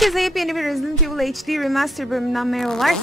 Herkese yepyeni bir Resident Evil HD Remaster bölümünden merhabalar.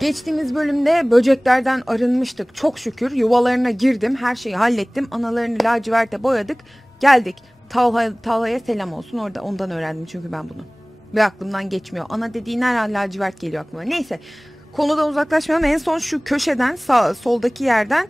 Geçtiğimiz bölümde böceklerden arınmıştık. Çok şükür yuvalarına girdim. Her şeyi hallettim. Analarını laciverte boyadık. Geldik. Talha, Talha'ya selam olsun. Orada ondan öğrendim çünkü ben bunu. Ve aklımdan geçmiyor. Ana dediğin her an lacivert geliyor aklıma. Neyse. Konudan uzaklaşmayalım. En son şu köşeden sağ, soldaki yerden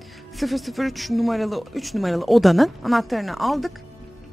003 numaralı 3 numaralı odanın anahtarını aldık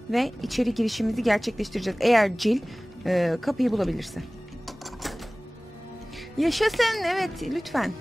ve içeri girişimizi gerçekleştireceğiz. Eğer Jill e, kapıyı bulabilirse. Yaşasın evet lütfen.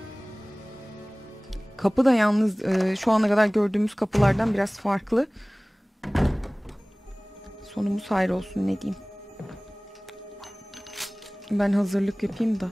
Kapı da yalnız e, şu ana kadar gördüğümüz kapılardan biraz farklı. Sonumuz hayır olsun ne diyeyim. Ben hazırlık yapayım da.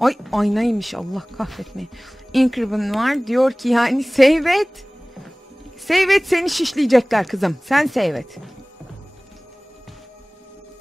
Ay aynaymış Allah kahretmeyin. Inkriven var diyor ki yani Seyvet. Seyvet seni şişleyecekler kızım. Sen Seyvet.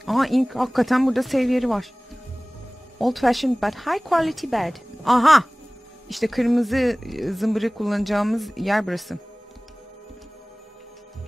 Aa ink hakikaten burada save yeri var. Old fashioned but high quality bed. Aha. İşte kırmızı e, zımbırı kullanacağımız yer burası.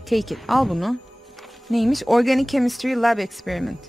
Take it. Al bunu. Neymiş? Organic Chemistry Lab Experiment.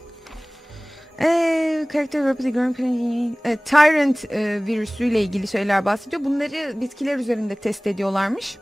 Ee, karakter rapidly growing e, Tyrant e, virüsüyle ilgili şeyler bahsediyor. Bunları bitkiler üzerinde test ediyorlarmış.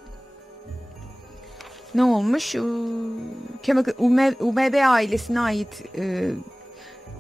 Ne olmuş? Ee, UMB ailesine ait e,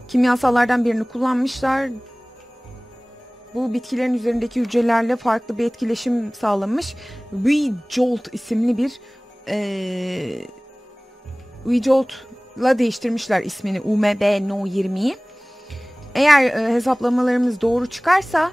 kimyasallardan birini kullanmışlar. Bu bitkilerin üzerindeki hücrelerle farklı bir etkileşim sağlamış. We-Jolt isimli bir e, We-Jolt'la değiştirmişler ismini UMB No 20'yi. Eğer e, hesaplamalarımız doğru çıkarsa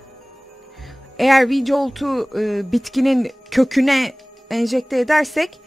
eğer V-Jolt'u e, bitkinin köküne enjekte edersek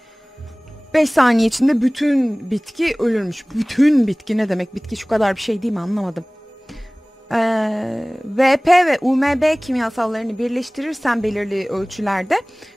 5 saniye içinde bütün bitki ölürmüş. Bütün bitki ne demek? Bitki şu kadar bir şey değil mi? Anlamadım. Ee, VP ve UMB kimyasallarını birleştirirsen belirli ölçülerde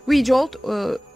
Rejolt, e,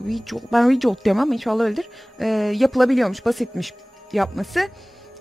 Rejolt ben Rejolt diyorum ama inşallah öyledir. E, yapılabiliyormuş. Basitmiş yapması.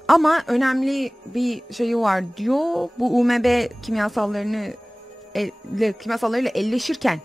Ama önemli bir şeyi var diyor. Bu UMB kimyasallarını elle, kimyasallarıyla elleşirken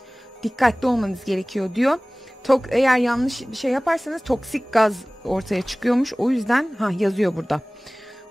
dikkatli olmanız gerekiyor diyor. Tok, eğer yanlış bir şey yaparsanız toksik gaz ortaya çıkıyormuş. O yüzden ha yazıyor burada.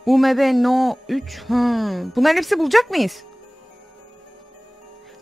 UMB No 3. Hmm. Bunların hepsi bulacak mıyız?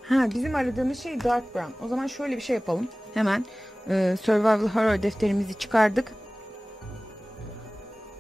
Ha bizim aradığımız şey Dark Brown. O zaman şöyle bir şey yapalım. Hemen e, Survival Horror defterimizi çıkardık.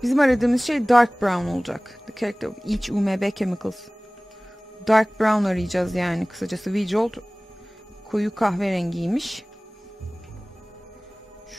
Bizim aradığımız şey Dark Brown olacak. The character of each UMB chemicals. Dark Brown arayacağız yani kısacası. V-Jolt koyu kahverengiymiş.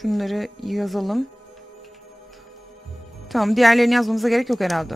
Şunları yazalım. Tamam diğerlerini yazmamıza gerek yok herhalde.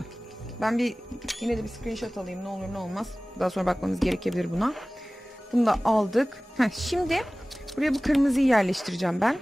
Ben bir yine de bir screenshot alayım ne olur ne olmaz. Daha sonra bakmamız gerekebilir buna. Bunu da aldık. Heh, şimdi buraya bu kırmızıyı yerleştireceğim ben.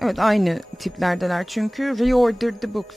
Evet aynı tiplerdeler çünkü. Reorder the books.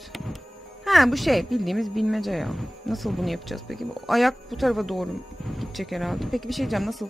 Ha bu şey bildiğimiz bilmece ya. Nasıl bunu yapacağız peki? Bu ayak bu tarafa doğru gidecek herhalde. Peki bir şey diyeceğim nasıl?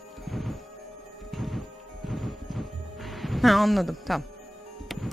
Ha anladım tamam.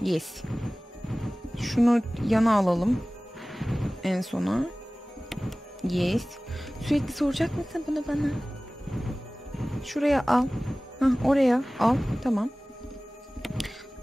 Yes. Şunu yana alalım. En sona. Yes. Sürekli soracak mısın bunu bana? Şuraya al. Hah, oraya al. Tamam.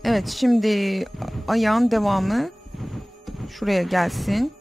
Evet şimdi ayağın devamı şuraya gelsin.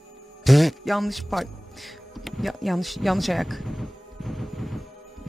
yanlış part. Ya, yanlış yanlış ayak.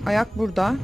Ayak burada.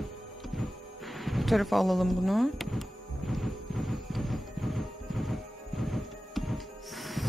Bu tarafa alalım bunu.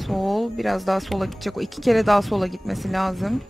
Sol. Biraz daha sola gidecek. O iki kere daha sola gitmesi lazım.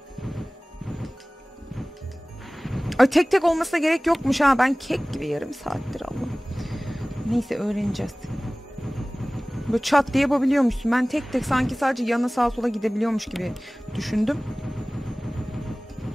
Ay tek tek olmasına gerek yokmuş ha. Ben kek gibi yarım saattir Allah. Neyse öğreneceğiz. Böyle çat diye yapabiliyormuşsun. Ben tek tek sanki sadece yana sağa sola gidebiliyormuş gibi düşündüm.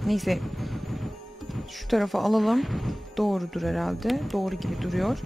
Neyse. Şu tarafa alalım. Doğrudur herhalde. Doğru gibi duruyor.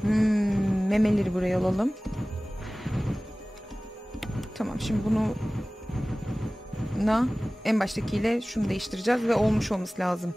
Hmm, memeleri buraya alalım. Tamam şimdi bunu na en baştakiyle şunu değiştireceğiz ve olmuş olması lazım.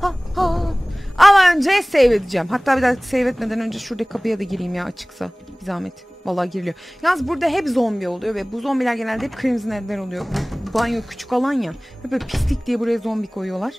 Ha ha. Ama önce save edeceğim. Hatta bir daha save etmeden önce şuradaki kapıya da gireyim ya açıksa. Bir zahmet. Vallahi giriliyor. Yalnız burada hep zombi oluyor ve bu zombiler genelde hep Crimson Head'ler oluyor. Bu banyo küçük alan ya. Hep böyle pislik diye buraya zombi koyuyorlar.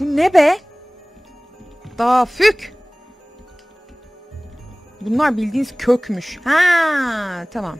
Bu ne be? Daha fük. Bunlar bildiğiniz kökmüş. Ha tamam.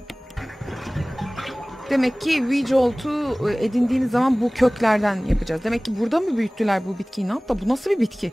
Demek ki Vjolt'u e, edindiğimiz zaman bu köklerden yapacağız. Demek ki burada mı büyüttüler bu bitkiyi? Ne yaptı? Bu nasıl bir bitki?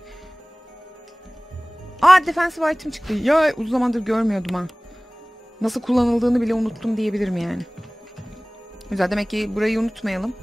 Aa defensive item çıktı. Ya uzun zamandır görmüyordum ha. Nasıl kullanıldığını bile unuttum diyebilirim yani. Güzel demek ki burayı unutmayalım.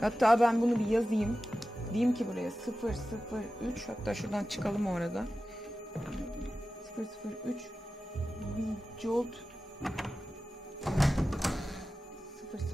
Hatta ben bunu bir yazayım. Diyeyim ki buraya 003 hatta şuradan çıkalım o arada. 003 Vjolt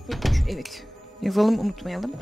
003 evet. Yazalım unutmayalım.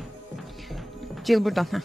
Jill buradan. Heh.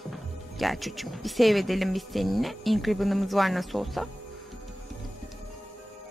Gel çocuğum. Bir save edelim biz seninle. Incrible'ımız var nasıl olsa.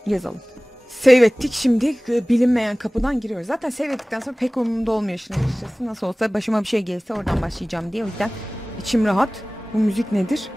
Yazalım. Save ettik şimdi e, bilinmeyen kapıdan giriyoruz. Zaten save ettikten sonra pek umurumda olmuyor işin açıkçası. Nasıl olsa başıma bir şey gelirse oradan başlayacağım diye. O yüzden içim rahat. Bu müzik nedir?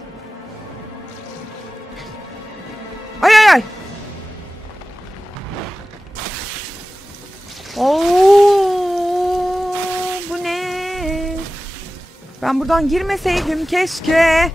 Buradan girmeseydim keşke.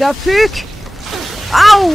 Dafük. Au.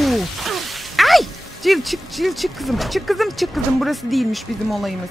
Ay. Cil çık Cil çık kızım. Çık kızım çık kızım. Burası değilmiş bizim olayımız.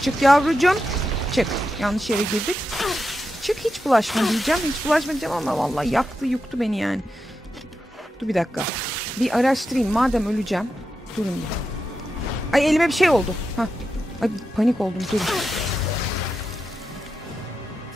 Çık yavrucum. Çık. Yanlış yere girdik. Çık hiç bulaşma diyeceğim. Hiç bulaşma diyeceğim ama vallahi yaktı yuktu beni yani. Dur bir dakika. Bir araştırayım madem öleceğim. Durun bir. Ay elime bir şey oldu. Hah. Ay panik oldum durun.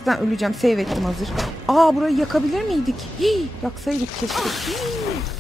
Zaten öleceğim. Save ettim hazır. Aa burayı yakabilir miydik? Hii, yaksaydık keşke.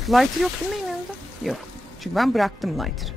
Lighter yok değil mi benim yanımda? Yok. Çünkü ben bıraktım lighter.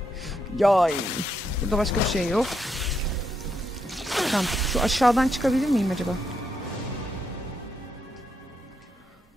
Yay. Burada başka bir şey yok. Tamam. Şu aşağıdan çıkabilir miyim acaba?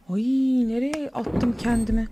Ay nereye attım kendimi?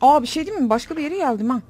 Aa bir şey değil mi? Başka bir yere geldim ha.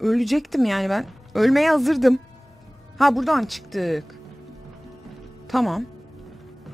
Ölecektim yani ben. Ölmeye hazırdım. Ha buradan çıktık. Tamam.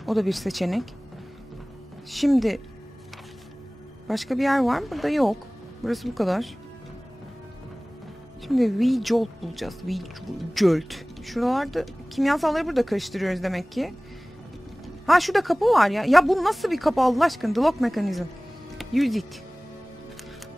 O da bir seçenek. Şimdi başka bir yer var mı? Burada yok. Burası bu kadar. Şimdi V-Jolt bulacağız. V-Jolt. Şuralarda kimyasalları burada karıştırıyoruz demek ki. Ha şurada kapı var ya. Ya bu nasıl bir kapı Allah aşkına? The lock mekanizm. Use.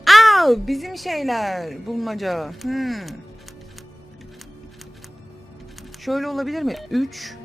Aa, bizim şeyler. Bulmaca. Hmm. Şöyle olabilir mi? 3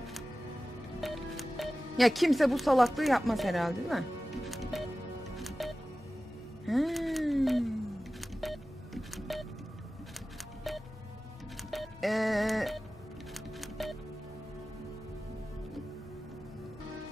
Ya kimse bu salaklığı yapmaz herhalde değil mi? Ee,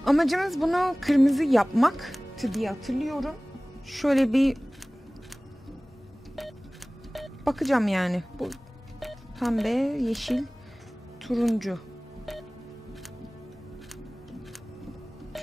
amacımız bunu kırmızı yapmak diye hatırlıyorum. Şöyle bir bakacağım yani. Bu pembe, yeşil, turuncu.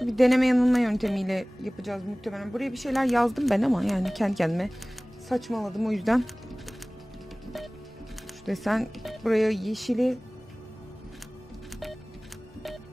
Şu bir deneme yanılma yöntemiyle yapacağız muhtemelen. Buraya bir şeyler yazdım ben ama yani kendi kendime saçmaladım o yüzden. Şu desen buraya yeşili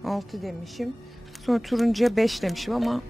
6 demişim. Sonra turuncuya 5 demişim ama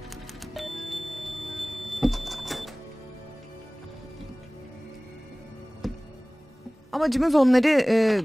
Amacımız onları e,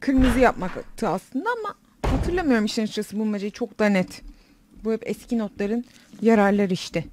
kırmızı yapmaktı aslında ama hatırlamıyorum işin açıkçası bulmacayı çok da net. Bu hep eski notların yararları işte.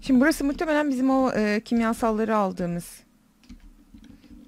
Şimdi burası muhtemelen bizim o e, kimyasalları aldığımız.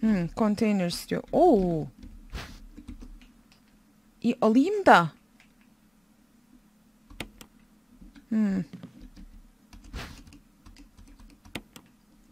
Hmm, containers diyor. Oo. İyi alayım da. Hmm.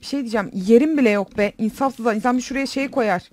Bir şey diyeceğim. Yerim bile yok be. İnsafsız. İnsan bir şuraya şey koyar.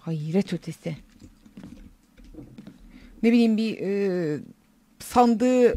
Hayret ötesi. Ne bileyim bir e, sandığı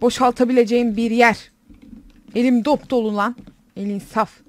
boşaltabileceğim bir yer. Elim dop dolu lan. Elin saf.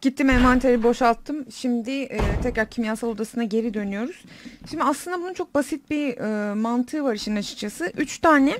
Gittim envanteri boşalttım. Şimdi e, tekrar kimyasal odasına geri dönüyoruz. Şimdi aslında bunun çok basit bir e, mantığı var işin açıkçası. Üç tane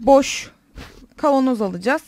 boş kavanoz alacağız.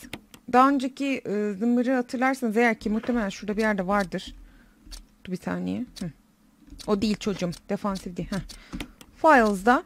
Daha önceki e, zımbırı hatırlarsanız eğer ki muhtemelen şurada bir yerde vardır. Dur bir saniye. Hı. O değil çocuğum. Defansif değil. Heh. Files'da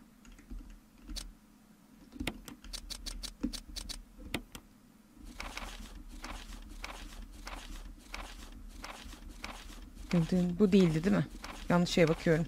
Bu değildi değil mi? Yanlış şeye bakıyorum.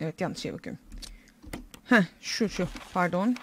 Evet yanlış şeye bakıyorum. Heh şu şu pardon.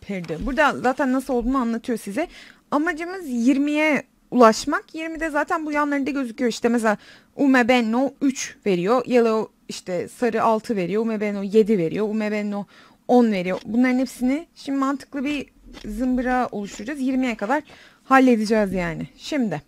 perde. Burada zaten nasıl olduğunu anlatıyor size. Amacımız 20'ye ulaşmak. 20'de zaten bu yanlarında gözüküyor. İşte mesela Ume Benno 3 veriyor. Yellow işte sarı 6 veriyor. Ume Benno 7 veriyor. Ume Benno 10 veriyor. Bunların hepsini şimdi mantıklı bir zımbıra oluşturacağız. 20'ye kadar halledeceğiz yani. Şimdi.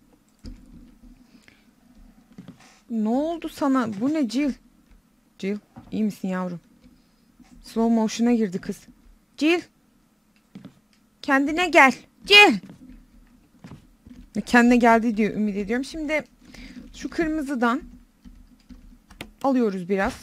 Ne oldu sana? Bu ne Jill? Jill iyi misin yavrum? Slow motion'a girdi kız. Jill. Kendine gel. Jill. Kendine geldi diyor ümit ediyorum. Şimdi şu kırmızıdan alıyoruz biraz.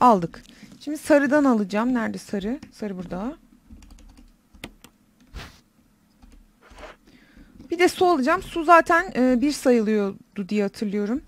Aldık. Şimdi sarıdan alacağım. Nerede sarı? Sarı burada. Bir de su alacağım. Su zaten e, bir sayılıyordu diye hatırlıyorum.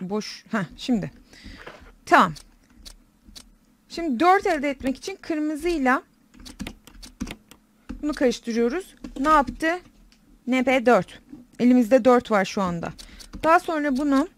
Boş. Ha şimdi. Tamam. Şimdi 4 elde etmek için kırmızıyla bunu karıştırıyoruz. Ne yaptı? NP 4. Elimizde 4 var şu anda. Daha sonra bunu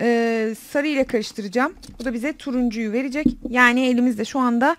e, sarı ile karıştıracağım. Bu da bize turuncuyu verecek. Yani elimizde şu anda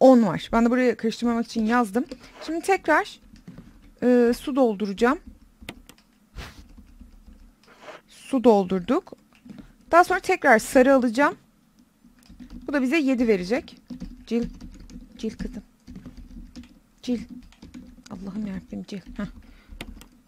10 var. Ben de buraya karıştırmamak için yazdım. Şimdi tekrar e, su dolduracağım. Su doldurduk. Daha sonra tekrar sarı alacağım. Bu da bize 7 verecek. Cil. Cil kızım. Cil. Allah'ım yarabbim cil. Heh.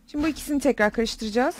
Şimdi bu ikisini tekrar karıştıracağız.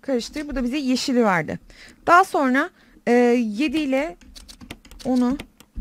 Karıştır. Bu da bize yeşili verdi. Daha sonra e, 7 ile onu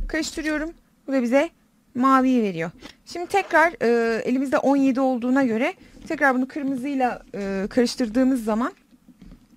karıştırıyorum. Bu da bize maviyi veriyor. Şimdi tekrar e, elimizde 17 olduğuna göre tekrar bunu kırmızıyla e, karıştırdığımız zaman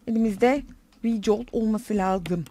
elimizde Rejolt olması lazım.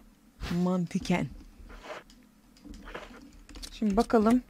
Mantıken. Şimdi bakalım.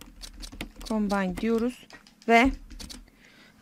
Combine diyoruz. Ve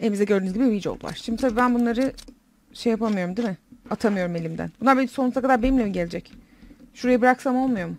elimizde gördüğünüz gibi Rejolt var. Şimdi tabii ben bunları şey yapamıyorum değil mi? Atamıyorum elimden. Bunlar benim sonsuza kadar benimle mi gelecek? Şuraya bıraksam olmuyor mu?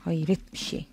Hayret bir şey.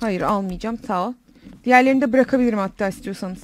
Hayır almayacağım sağ ol. Diğerlerini de bırakabilirim hatta istiyorsanız.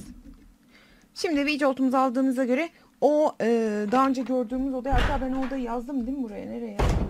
Şimdi Vijolt'umuzu aldığımıza göre o e, daha önce gördüğümüz odaya hatta ben orada yazdım değil mi buraya? Nereye yazdım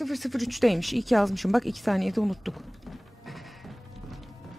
ya? 003'teymiş. İyi ki yazmışım. Bak 2 saniyede unuttuk.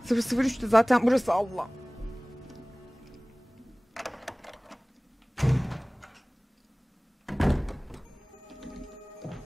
003'te zaten burası Allah.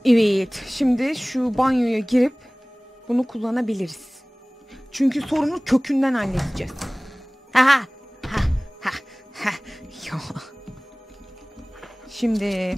Evet. Şimdi şu banyoya girip bunu kullanabiliriz. Çünkü sorunu kökünden halledeceğiz. Ha Şimdi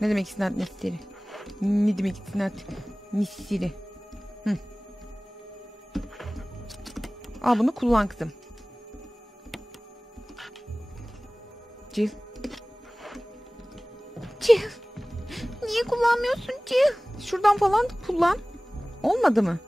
ne demek istinat misleri? Ne demek istinat misleri? Hı. Al bunu kullan kızım. Cil. Cil. Niye kullanmıyorsun Cil? Şuradan falan kullan. Olmadı mı?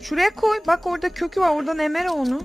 Şuraya koy. Bak orada kökü var. Oradan emere onu.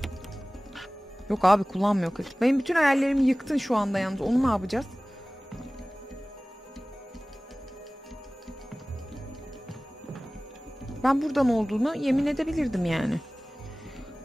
Yok abi kullanmıyor kız. Benim bütün hayallerimi yıktın şu anda yalnız. Onu ne yapacağız? Ben buradan olduğunu yemin edebilirdim yani.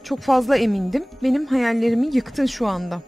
Çok fazla emindim. Benim hayallerimi yıktın şu anda.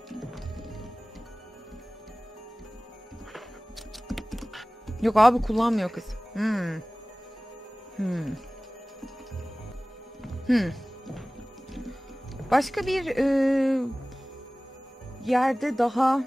Yok abi kullanmıyor kız. Hmm. Hmm. Hmm. Başka bir e, yerde daha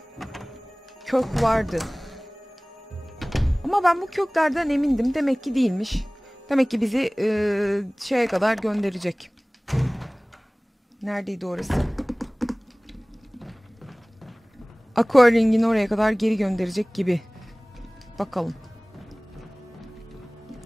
kök vardı. Ama ben bu köklerden emindim. Demek ki değilmiş. Demek ki bizi e, şeye kadar gönderecek. Neredeydi orası? Aquaring'in oraya kadar geri gönderecek gibi. Bakalım.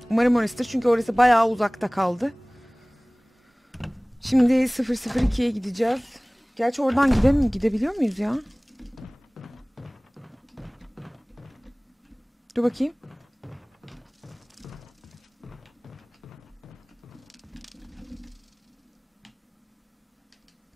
Umarım orasıdır. Çünkü orası bayağı uzakta kaldı. Şimdi 002'ye gideceğiz. Gerçi oradan gidem gidebiliyor muyuz ya? Dur bakayım.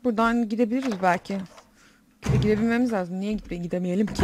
Buradan gidebiliriz belki. Gidebilmemiz lazım. Niye gitme gidemeyelim ki?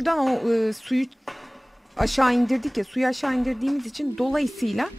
Buradan o e, suyu aşağı indirdik ya suyu aşağı indirdiğimiz için dolayısıyla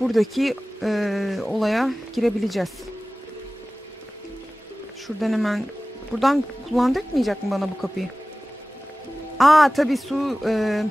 buradaki e, olaya girebileceğiz. Şuradan hemen buradan kullandırtmayacak mı bana bu kapıyı? Aa tabii su e,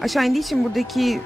aşağı indiği için buradaki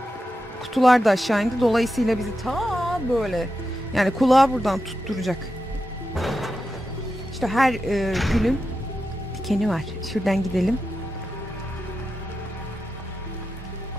kutular da aşağı indi. Dolayısıyla bizi ta böyle yani kulağı buradan tutturacak. İşte her e, gülün dikeni var. Şuradan gidelim.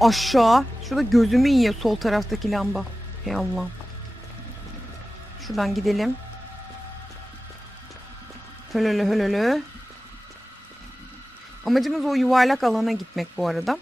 Aşağı. Şurada gözümü yiyor sol taraftaki lamba. Hey Allah. Şuradan gidelim. Hölölö hölölö. Amacımız o yuvarlak alana gitmek bu arada.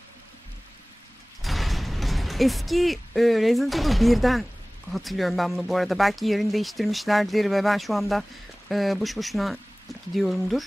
Eski e, Resident Evil 1'den hatırlıyorum ben bunu bu arada. Belki yerini değiştirmişlerdir ve ben şu anda e, boş boşuna gidiyorumdur.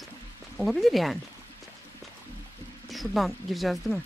Olabilir yani. Şuradan gireceğiz değil mi?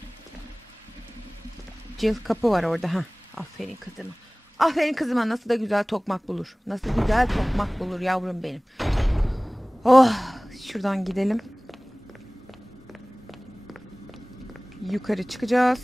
Jill kapı var orada. ha. Aferin kızıma. Aferin kızıma nasıl da güzel tokmak bulur. Nasıl güzel tokmak bulur yavrum benim. Oh şuradan gidelim. Yukarı çıkacağız.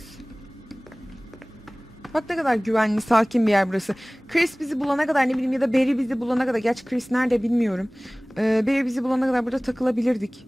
Bak ne kadar güvenli, sakin bir yer burası. Chris bizi bulana kadar ne bileyim ya da Barry bizi bulana kadar. Gerçi Chris nerede bilmiyorum. Ee, Barry bizi bulana kadar burada takılabilirdik.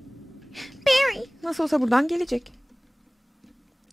Nasıl olsa buradan gelecek.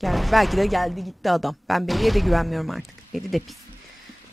Geldi. Belki de geldi gitti adam. Ben Barry'e de güvenmiyorum artık. Barry de pis.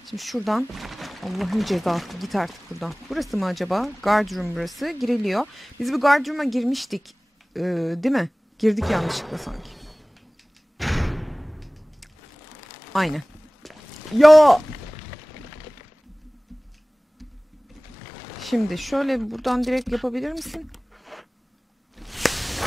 Şimdi şuradan Allah'ın cezası git artık buradan. Burası mı acaba? Guard room burası. Giriliyor. Biz bu guard room'a girmiştik. Ee, değil mi? Girdik yanlışlıkla sanki. Aynen. Ya! Şimdi şöyle buradan direkt yapabilir misin?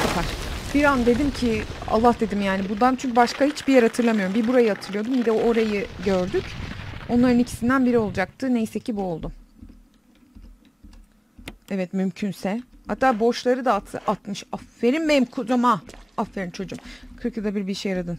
Süper. Bir an dedim ki Allah dedim yani buradan çünkü başka hiçbir yer hatırlamıyorum. Bir burayı hatırlıyordum bir de orayı gördük. Onların ikisinden biri olacaktı. Neyse ki bu oldu. Evet mümkünse. Hatta borçları da at, atmış. Aferin benim kocama. Aferin çocuğum. 40 yılda bir bir işe yaradın.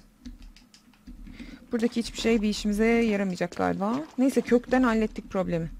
Buradaki hiçbir şey bir işimize yaramayacak galiba. Neyse kökten hallettik problemi.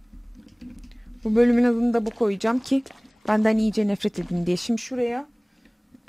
Bu bölümün adını da bu koyacağım ki benden iyice nefret edin diye. Şimdi şuraya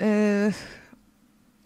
ee,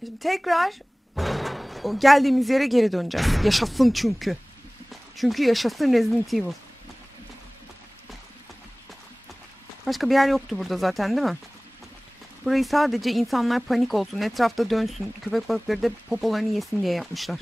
şimdi tekrar o geldiğimiz yere geri döneceğiz. Yaşasın çünkü. Çünkü yaşasın Resident Evil. Başka bir yer yoktu burada zaten değil mi? Burayı sadece insanlar panik olsun, etrafta dönsün, köpek balıkları da popolarını yesin diye yapmışlar.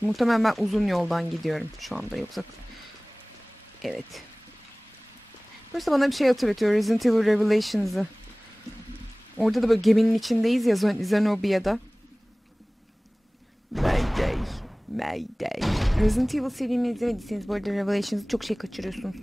Muhtemelen ben uzun yoldan gidiyorum şu anda yoksa. Evet. Burası bana bir şey hatırlatıyor. Resident Evil Revelations'ı. Orada da böyle geminin içindeyiz ya Zenobia'da. Mayday. Mayday. Resident Evil serisini izlemediyseniz bu arada Revelations'ı çok şey kaçırıyorsunuz.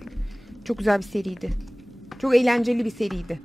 Çok güzel bir seriydi. Çok eğlenceli bir seriydi.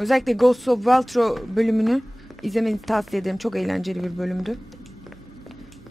Özellikle Ghost of Valtro bölümünü izlemenizi tavsiye ederim. Çok eğlenceli bir bölümdü.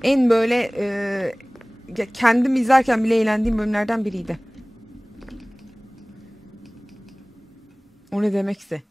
En böyle e, kendim izlerken bile eğlendiğim bölümlerden biriydi. O ne demekse.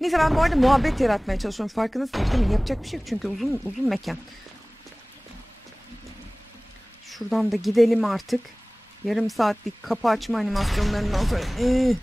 Neyse ben bu arada muhabbet yaratmaya çalışıyorum. Farkındasınız değil mi? Yapacak bir şey yok çünkü uzun uzun mekan. Şuradan da gidelim artık. Yarım saatlik kapı açma animasyonlarından sonra. Ee.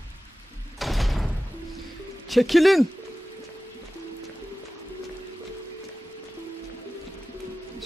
Çekilin.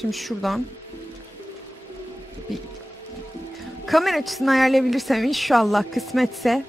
Şimdi şuradan bir kamera açısını ayarlayabilirsem inşallah kısmetse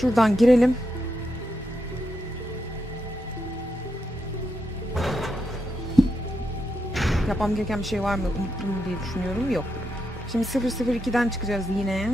şuradan girelim. Yapmam gereken bir şey var mı? Unuttum diye düşünüyorum. Yok. Şimdi 002'den çıkacağız yine.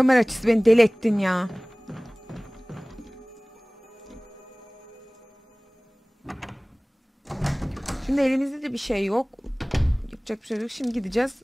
Kamera açısı beni deli ettin ya. Şimdi elimizde de bir şey yok. Yapacak bir şey yok. Şimdi gideceğiz.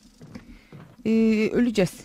Ee, öleceğiz.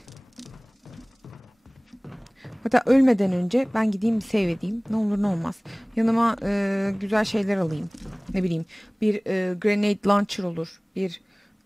Hatta ölmeden önce ben gideyim bir save edeyim. Ne olur ne olmaz. Yanıma e, güzel şeyler alayım. Ne bileyim bir e, grenade launcher olur. Bir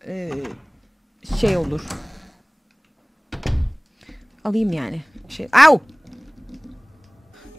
e, şey olur. Alayım yani. Şey. Au!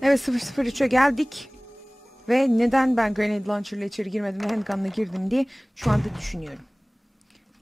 Evet 003'e geldik. Ve neden ben grenade launcher ile içeri girmedim de handgun'la girdim diye şu anda düşünüyorum.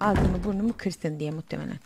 Ağzımı burnumu kırsın diye muhtemelen.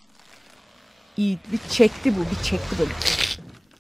İyi bir çekti bu bir çekti böyle.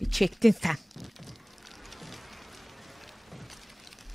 Bir çektin sen.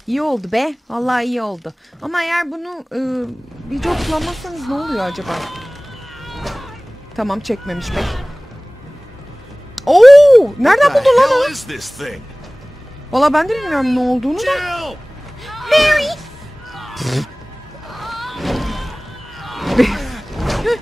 İyi oldu be. Vallahi iyi oldu. Ama eğer bunu e, video kullanmazsanız ne oluyor acaba? Tamam çekmemiş pek. Oo! Nereden buldun lan onu? Valla ben de bilmiyorum ne olduğunu da. Jill!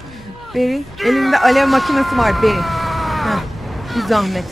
Beri. Elinde alev makinesi var Beri. Heh, bir zahmet.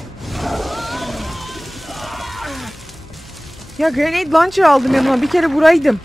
Ya grenade launcher aldım yanıma. Bir kere vuraydım.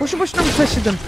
Boşu boşuna mı taşıdım?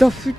Dafük.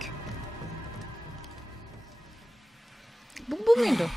Muydu?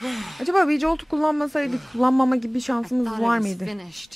Acaba Vijolt'u kullanmasaydık kullanmama gibi bir şansımız var mıydı? finished.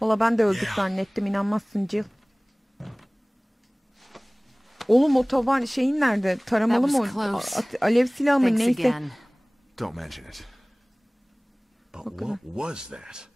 Valla ben de öldük zannettim inanmazsın Jill. Oğlum o tavan şeyin nerede? Taramalı mı? alev silahı mı neyse. Don't mention it. But what was that?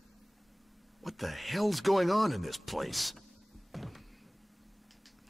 What the hell's going on in this place?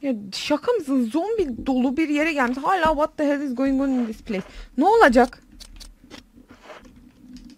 Ya şaka mısın? Zombi dolu bir yere gelmiş. Hala what the hell is going on in this place? Ne olacak?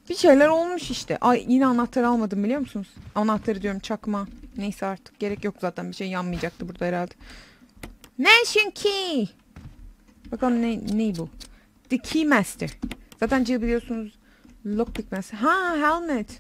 Bir şeyler olmuş işte. Ay yine anahtarı almadım biliyor musunuz? Anahtarı diyorum çakma. Neyse artık gerek yok zaten. Bir şey yanmayacaktı burada herhalde. Mansion key. Bakalım ne, ne bu? The Keymaster. Zaten Jill biliyorsunuz Lockpick Master. Ha helmet.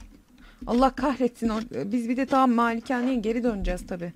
Allah kahretsin. Biz bir de daha malikaneye geri döneceğiz tabi.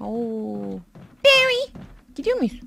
Oo. Barry. Gidiyor muyuz?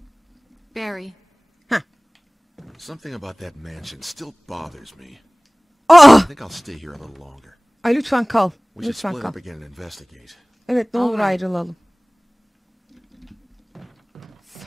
Barry, Something about that mansion still bothers me. Aa! I think I'll stay here a little longer. Ay lütfen kal. We should Lütfen split kal. up again and investigate. Evet ne olur Alright. ayrılalım.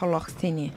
Salak seni.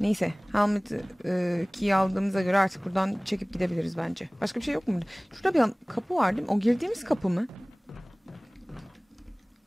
Neyse. Helmet'i e, key aldığımıza göre artık buradan çekip gidebiliriz bence. Başka bir şey yok mu? Şurada bir kapı var değil mi? O girdiğimiz kapı mı?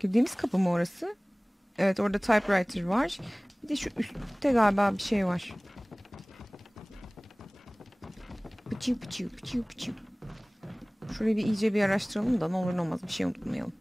Girdiğimiz kapı mı orası? Evet orada typewriter var. Bir de şu üstte galiba bir şey var. Pıçı pıçı pıçı pıçı. Şurayı bir iyice bir araştıralım da ne olur ne olmaz bir şey unutmayalım.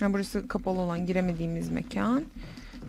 Ha, burası kapalı olan giremediğimiz mekan.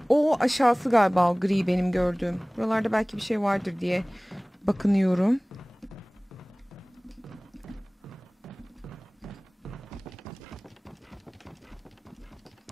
O aşağısı galiba o gri benim gördüğüm. Buralarda belki bir şey vardır diye bakınıyorum.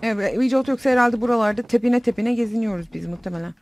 Evet, Vijot yoksa herhalde buralarda tepine tepine geziniyoruz biz muhtemelen.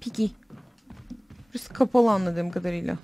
Peki. Burası kapalı anladığım kadarıyla.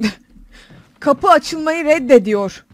Kapı açılmayı reddediyor.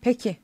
Peki.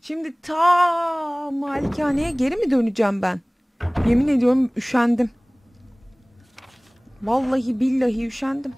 Şimdi ta malikaneye geri mi döneceğim ben? Yemin ediyorum üşendim. Vallahi billahi üşendim.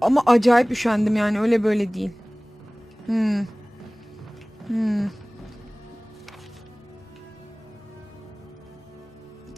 Ama acayip üşendim yani öyle böyle değil. Hmm. Hmm.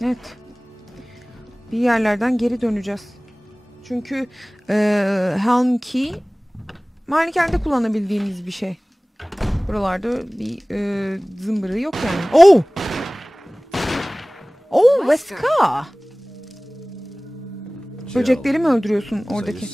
Evet. Bir yerlerden geri döneceğiz. Çünkü eee Helm Key malikanede kullanabildiğimiz bir şey. Buralarda bir eee zımbırı yok yani. Oh! Oh. Weska! Böcekleri mi öldürüyorsun oradaki?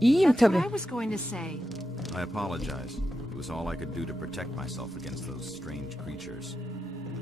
Safe. İyiyim that's what tabi. I was going to say. I apologize. It was all I could do to protect myself against those strange creatures.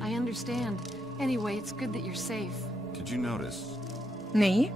I understand. Anyway, it's good that you're safe. Did you notice? Neyi?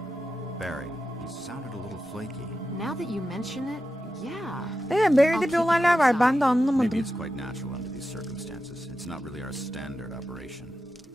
Barry, he sounded a little flaky. Now that you mention it, yeah. Evet Barry'de bir olaylar var ben de Maybe anlamadım. it's quite natural under these circumstances. It's not really our standard operation.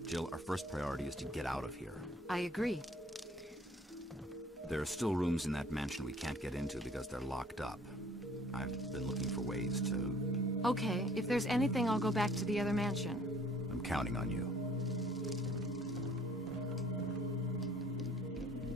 Jill, our first priority is to get out of here. I agree. There are still rooms in that mansion we can't get into because they're locked up. I've been looking for ways to... Okay, if there's anything, I'll go back to the other mansion. I'm counting on you.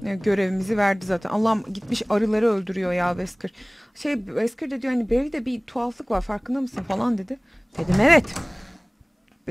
Ya, görevimizi verdi zaten. Allah'ım gitmiş arıları öldürüyor ya Wesker. Şey Wesker de diyor hani Barry'de bir tuhaflık var farkında mısın falan dedi. Dedim evet.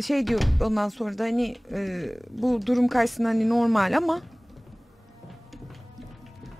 şey diyor ondan sonra da hani e, bu durum karşısında hani normal ama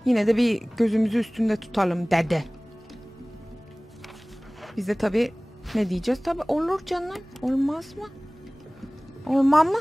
yine de bir gözümüzü üstünde tutalım dedi. Biz de tabi ne diyeceğiz? Tabi olur canım. Olmaz mı? Olmaz mı?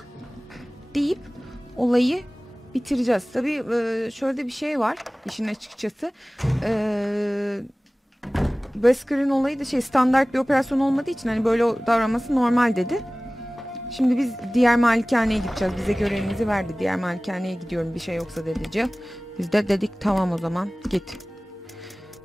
Deyip olayı bitireceğiz. Tabi şöyle bir şey var işin açıkçası. Eee Wesker'ın olayı da şey standart bir operasyon olmadığı için hani böyle davranması normal dedi. Şimdi biz diğer malikaneye gideceğiz. Bize görevimizi verdi. Diğer malikaneye gidiyorum bir şey yoksa dedi Jill. Biz de dedik tamam o zaman git.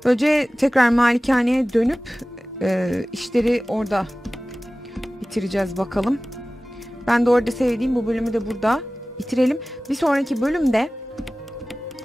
Böylece tekrar malikaneye dönüp e, işleri orada bitireceğiz bakalım. Ben de orada sevdiğim bu bölümü de burada bitirelim. Bir sonraki bölümde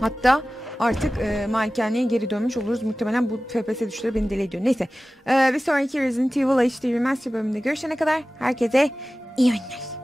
hatta artık e, malikaneye geri dönmüş oluruz. Muhtemelen bu FPS düşüşleri beni deli ediyor. Neyse. E, bir sonraki Resident Evil HD Remaster bölümünde görüşene kadar herkese iyi oyunlar.